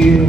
feel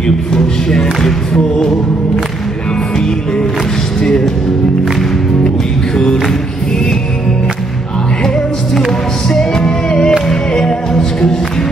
You push and you pull And I'm feeling still. We couldn't keep Our hands to ourselves Cause you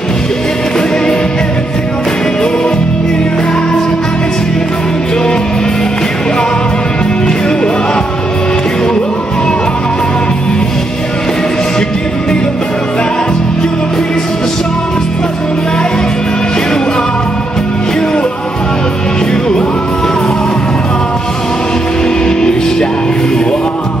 shadow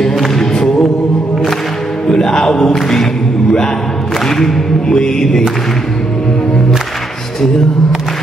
ocean full But I will be right here waiting. Still.